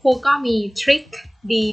ครูก็มีทริค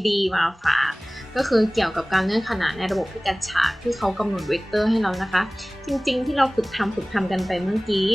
ดีๆมาฝากก็คือเกี่ยวกับการเลื่อนขนาดในระบบพิกัดฉากที่เขากำหนดเวกเตอร์ให้เรานะคะ จริงๆ ที่เราฝึกทำฝึกทำกันไปเมื่อกี้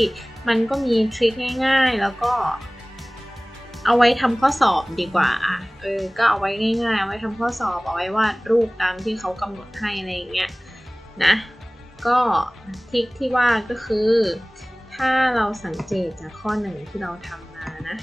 มันก็มีทริคง่าย ๆ แล้วก็ เอาไว้ทำข้อสอบดีกว่าอะเออก็เอาไว้ง่ายๆเอาไว้ทำข้อสอบเอาไว้วาดรูปตามที่เขากำหนดให้อะไรอย่างเงี้ยนะก็ทริคที่ว่าก็คือ ถ้าเราสังเกตจากข้อหนึ่งที่เราทำมานะ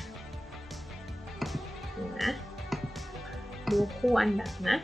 ดูนะดูคู่อันดับนะ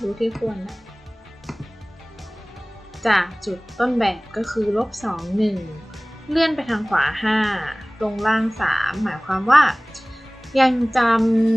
ดูที่คู่อันดับ จากจุดต้นแบบก็คือลบสองหนึ่งเลื่อนไปทางขวา 5 ลงล่าง 3 หมายความว่า ยังจ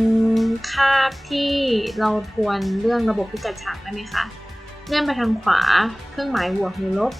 ำคาบที่เราทวนเรื่องระบบพิกัดฉากได้ไหมคะ เลื่อนไปทางขวา เครื่องหมายบวกหรือลบ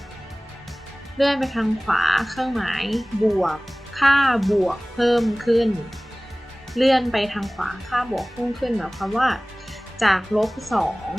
เลื่อนไปทางขวา เครื่องหมายบวก ค่าบวกเพิ่มขึ้น เลื่อนไปทางขวาค่าบวกเพิ่มขึ้นหมายความว่า จากลบสอง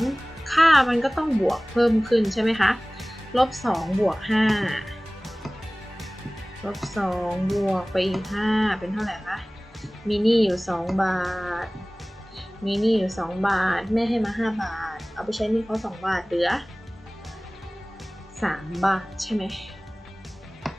ค่ามันก็ต้องบวกเพิ่มขึ้นใช่ไหมคะลบสองบวกห้าลบสองบวกไปอีกห้าเป็นเท่าไหร่คะมีหนี้อยู่สองบาทมีหนี้อยู่สองบาท แม่ให้มาห้าบาท เอาไปใช้นี้เขาสองบาทเหลือสามบาทใช่ไหม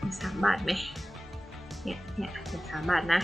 มีสามบาทไหมเนี่ยเนี่ยสามบาทนะ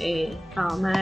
เออต่อมา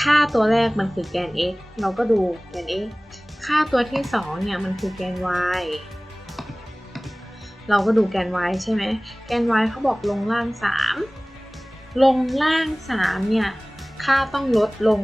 ค่าตัวแรกมันคือแกน x เราก็ดูแกน x ค่าตัวที่สองเนี่ยมันคือแกน y เราก็ดูแกน y ใช่ไหมแกน y เขาบอกลงล่าง 3 ลงล่าง 3 เนี่ย ค่าต้องลดลง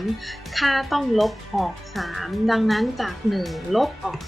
3 ค่าต้องลบออก 3 ดังนั้นจาก 1 ลบออก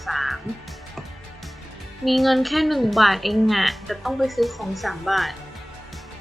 3 มีเงินแค่ 1 บาทเองอะจะต้องไปซื้อของ 3 บาท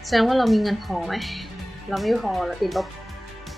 แสดงว่าเรามีเงินพอไหม เราไม่พอเราติดลบ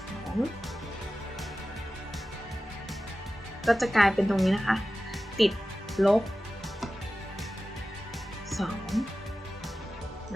สองก็จะกลายเป็นตรงนี้นะคะ ติดลบสอง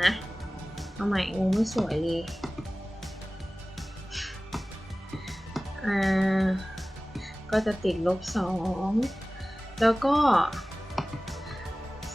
นะ เอาใหม่งงไม่สวยเลยอ่าก็จะติดลบสองแล้วก็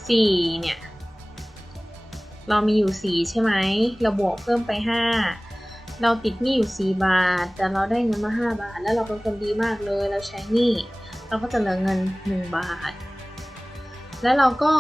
สี่เนี่ย เรามีอยู่ 4 ใช่ไหมเราบวกเพิ่มไป 5 เราติดหนี้อยู่ 4 บาท แต่เราได้เงินมา 5 บาท แล้วเราเป็นคนดีมากเลย เราใช้หนี้ เราก็จะเหลือเงิน 1 บาท แล้วเราก็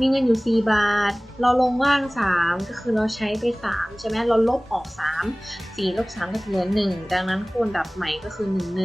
มีเงินอยู่ 4 บาท เราลงล่าง 3 ก็คือเราใช้ไป 3 ใช่ไหมเราลบออก 3 4ลบ3ก็เหลือ 1 ดังนั้นคูณดับใหม่ก็คือ 1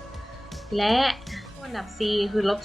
1 และคูณดับ c คือลบ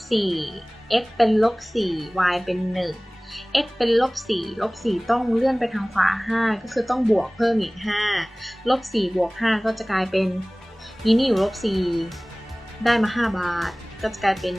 4 x เป็นลบ4 y เป็น 1 x เป็นลบ4ลบ4ต้องเลื่อนไปทางขวา 5 ก็คือต้องบวกเพิ่มอีก 5 ลบ4บวก 5 ก็จะกลายเป็นมีหนี่อยู่ลบ4ได้มา 5 บาท ก็จะกลายเป็น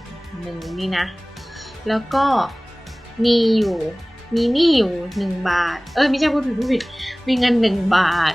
1 1 นี่นะ แล้วก็มีอยู่มีหนี้อยู่1บาท เออไม่ใช่พูดผิดพูดผิด มีเงิน1บาท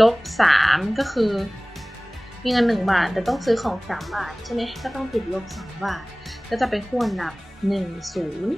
ลบ3ก็คือ มีเงิน1บาท แต่ต้องซื้อของ3บาทใช่ไหมก็ต้องติดลบ2บาท ก็จะเป็นคู่นับ หนึ่งศูนย์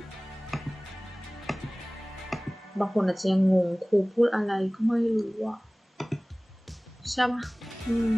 บางคนอาจจะงงครูพูดอะไรก็ไม่รู้อะใช่ปะอืม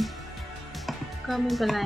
ก็ไม่เป็นไร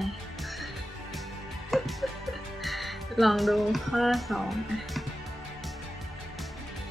ลองดูข้อสองอะ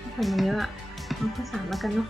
ข้อสองมันเยอะอะเอาข้อสามแล้วกันเนาะ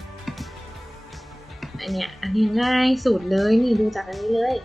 อันเนี้ยอันนี้ง่ายสุดเลยนี่ดูจากอันนี้เลย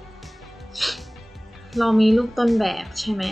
เรามีรูปต้นแบบใช่ไหม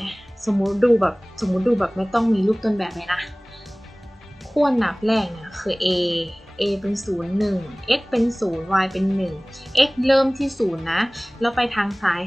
สมมุติดูแบบสมมุติดูแบบไม่ต้องมีรูปต้นแบบเลยนะขั้วนับแรกเนี่ยคือ a a เป็น 0 1 x เป็น 0 y เป็น 1 x เริ่มที่ 0 นะ แล้วไปทางซ้าย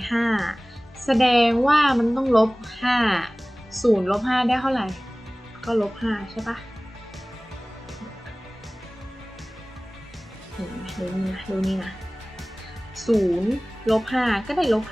5 แสดงว่ามันต้องลบ 5 0ลบ5ได้เท่าไหร่ ก็ลบ5ใช่ปะเห็นไหมดูนี่นะดูนี่นะ0ลบ5ก็ได้ลบ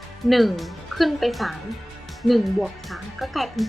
5 1 ขึ้นไป 3 1บวก3ก็กลายเป็น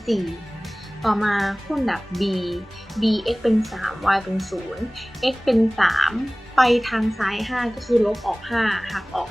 4 ต่อมาคูณดับ b b x เป็น 3 y เป็น 0 x เป็น 3 ไปทางซ้าย 5 ก็คือลบออก 5 หักออก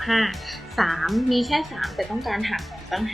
5 3 มีแค่ 3 แต่ต้องการหักออกตั้ง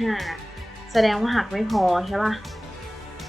5 แสดงว่าหักไม่พอใช่ปะ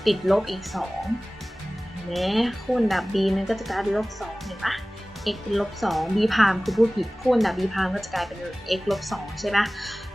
ติดลบอีก 2 แม้คูณดับ b มันก็จะกลายเป็นลบ2เห็นปะ x เป็นลบ2 b พามคือพูดผิดคูณดับ b พามก็จะกลายเป็น x ลบ2ใช่ปะ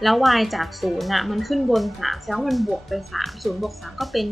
แล้ว y จาก0อะมันขึ้นบน3แสดงว่ามันบวกไป3 0บวก3ก็เป็น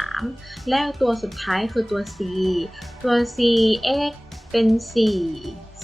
3 แล้วตัวสุดท้ายคือตัว c ตัว c x เป็นสี่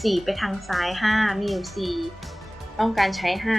สี่ไปทางซ้ายห้ามีอยู่สี่ต้องการใช้ห้า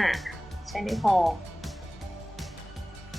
ใช้ไม่พอ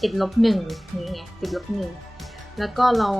ติดลบหนึ่งนี่ไงติดลบหนึ่งแล้วก็เรา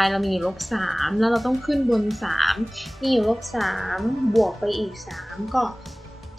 y เรามีอยู่ลบสามแล้วเราต้องขึ้นบนสามมีอยู่ลบสามบวกไปอีกสามก็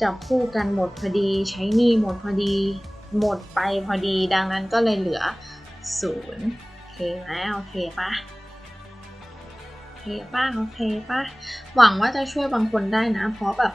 จับคู่กันหมดพอดี ใช้นี่หมดพอดี หมดไปพอดี ดังนั้นก็เลยเหลือศูนย์โอเคไหมโอเคปะโอเคปะโอเคปะหวังว่าจะช่วยบางคนได้นะ เพราะแบบ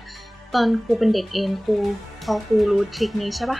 ตอนครูเป็นเด็กเองครูพอครูรู้ทริคนี้ใช่ปะ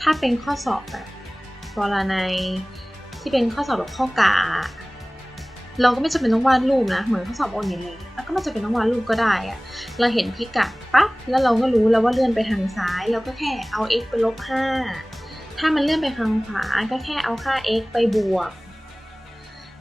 ถ้าเป็นข้อสอบแบบกรณีที่เป็นข้อสอบแบบข้อกา เราก็ไม่จำเป็นต้องวาดรูปนะ เหมือนข้อสอบโอนเน็ตเลยแล้วก็ไม่จำเป็นต้องวาดรูปก็ได้อะเราเห็นพิกัดปั๊บแล้วเราก็รู้แล้วว่าเลื่อนไปทางซ้ายเราก็แค่เอา x ไปลบ5ถ้ามันเลื่อนไปทางขวาก็แค่เอาค่า x ไปบวก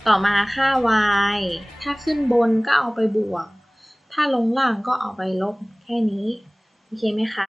ต่อมาค่า y ถ้าขึ้นบนก็เอาไปบวก ถ้าลงล่างก็เอาไปลบแค่นี้ โอเคไหมคะ